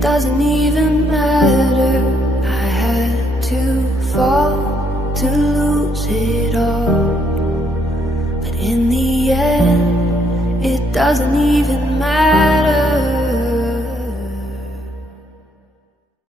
doesn't even matter. I had to fall to lose it all. But in the end, it doesn't even matter.